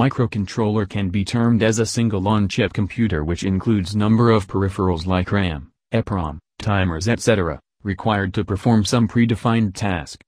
Microcontroller can be termed as a single on-chip computer which includes number of peripherals like RAM, EPROM, timers etc., required to perform some predefined task.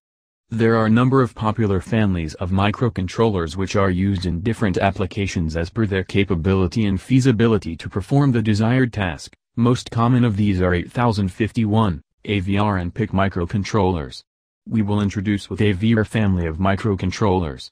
There are a number of popular families of microcontrollers which are used in different applications as per their capability and feasibility to perform the desired task. Most common of these are 8051, AVR and PIC microcontrollers. We will introduce with AVR family of microcontrollers.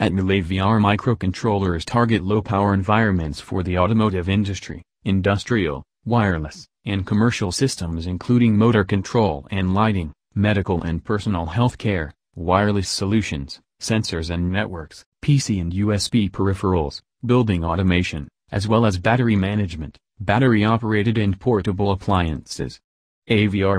Atmel AVR microcontrollers target low-power environments for the automotive industry, industrial, wireless, and commercial systems including motor control and lighting, medical and personal health care, wireless solutions, sensors and networks, PC and USB peripherals, building automation, as well as battery management, battery-operated and portable appliances. AVR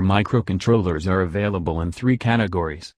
microcontrollers are available in three categories.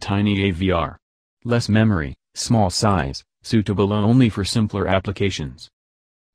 Tiny AVR. Less memory, small size, suitable only for simpler applications.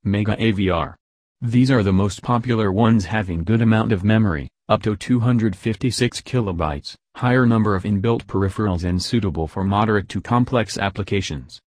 Mega AVR. These are the most popular ones having good amount of memory, up to 256 kilobytes, higher number of inbuilt peripherals and suitable for moderate to complex applications.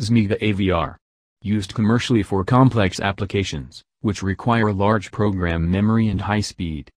XMEGA AVR. Used commercially for complex applications, which require large program memory and high speed.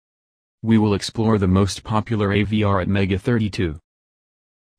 We will explore the most popular AVR ATmega32.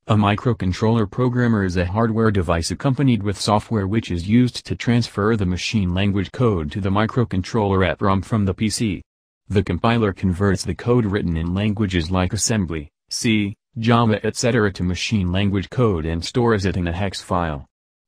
A microcontroller programmer is a hardware device accompanied with software which is used to transfer the machine language code to the microcontroller at ROM from the PC. The compiler converts the code written in languages like assembly, C, Java etc. to machine language code and stores it in a hex file.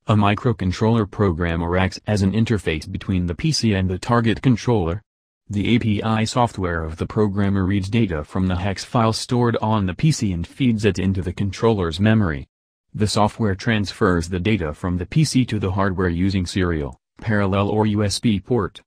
A microcontroller programmer acts as an interface between the PC and the target controller, the API software of the programmer reads data from the hex file stored on the PC and feeds it into the controller's memory. The software transfers the data from the PC to the hardware using serial, parallel or USB port.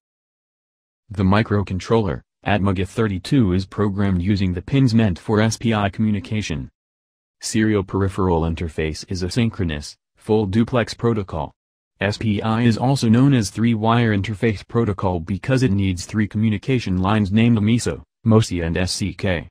The microcontroller, ATmega32 is programmed using the pins meant for SPI communication. Serial Peripheral Interface is a synchronous, full duplex protocol. SPI is also known as three-wire interface protocol because it needs three communication lines named MISO, MOSI and SCK.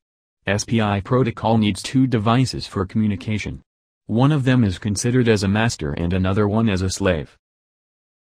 SPI protocol needs two devices for communication. One of them is considered as a master and another one as a slave.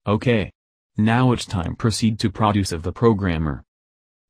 Okay. Now it's time proceed to produce of the programmer.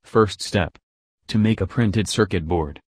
First step. To make a printed circuit board.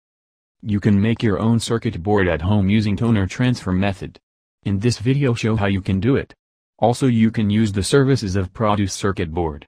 You can make your own circuit board at home using toner transfer method. In this video show how you can do it. Also you can use the services of Produce Circuit Board.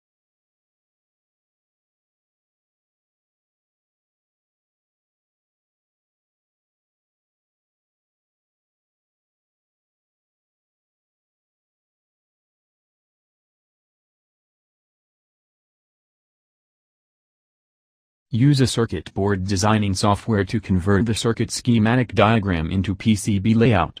Use a circuit board designing software to convert the circuit schematic diagram into PCB layout.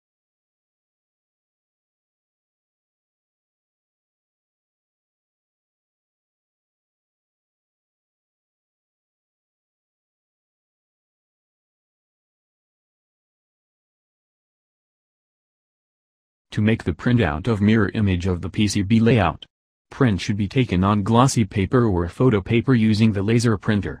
To make the printout of mirror image of the PCB layout. Print should be taken on glossy paper or photo paper using the laser printer.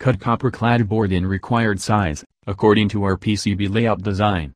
Cut copper clad board in required size, according to our PCB layout design.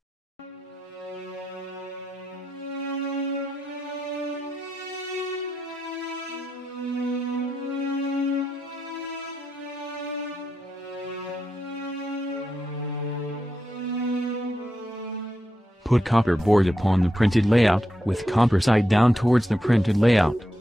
Put copper board upon the printed layout, with copper side down towards the printed layout.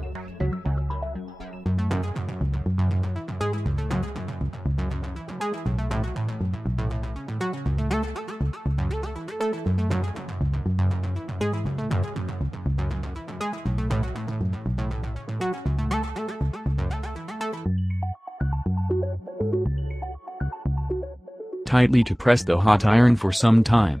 Tightly to press the hot iron for some time.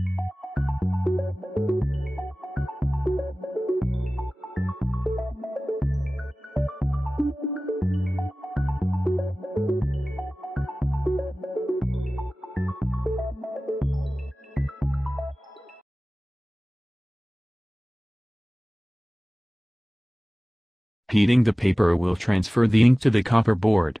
Heating the paper will transfer the ink to the copper board.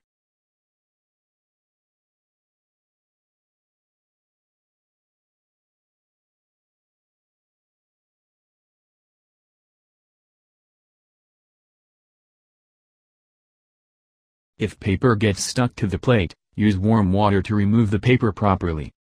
If paper gets stuck to the plate, use warm water to remove the paper properly.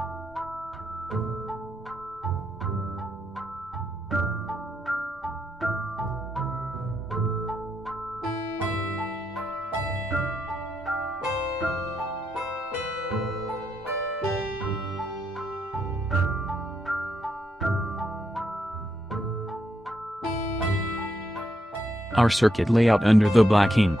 Our circuit layout under the black ink.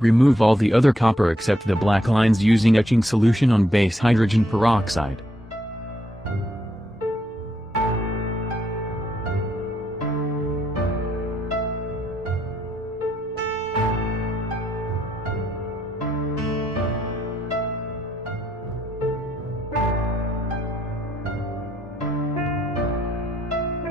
Remove all the other copper except the black lines using etching solution on base hydrogen peroxide.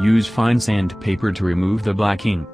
Use fine sandpaper to remove the black ink.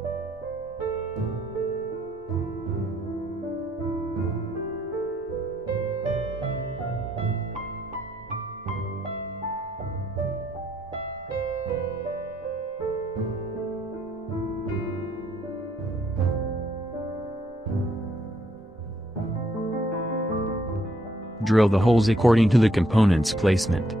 Drill the holes according to the component's placement.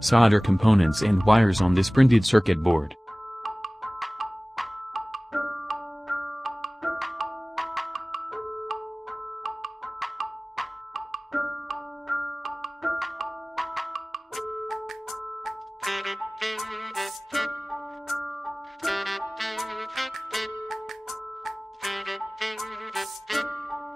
Solder components and wires on this printed circuit board.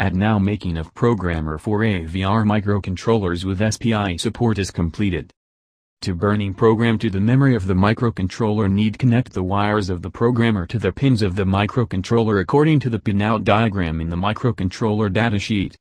At now making of programmer for AVR microcontrollers with SPI support is completed. To burning program to the memory of the microcontroller need connect the wires of the programmer to the pins of the microcontroller according to the pinout diagram in the microcontroller datasheet.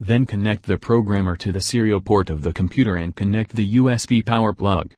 Then connect the programmer to the serial port of the computer and connect the USB power plug.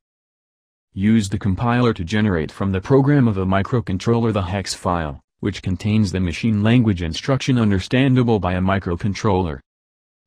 Use the compiler to generate from the program of a microcontroller the hex file which contains the machine language instruction understandable by a microcontroller.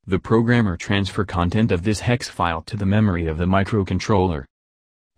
The programmer transfer content of this hex file to the memory of the microcontroller.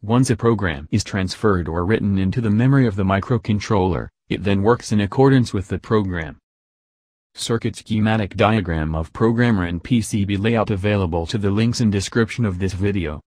Once a program is transferred or written into the memory of the microcontroller, it then works in accordance with the program. Circuit schematic diagram of programmer and PCB layout available to the links in description of this video.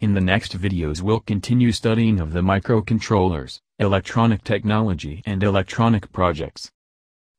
In the next videos we'll continue studying of the microcontrollers, electronic technology and electronic projects.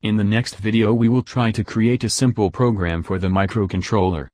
In the next video we will try to create a simple program for the microcontroller.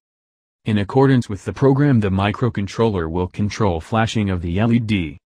In accordance with the program the microcontroller will control flashing of the LED.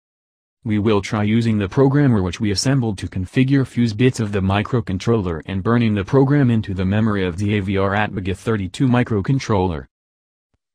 We will try using the programmer which we assembled to configure fuse bits of the microcontroller and burning the program into the memory of the AVR Atmega 32 microcontroller.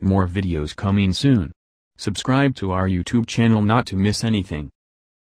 More videos coming soon. Subscribe to our YouTube channel not to miss anything.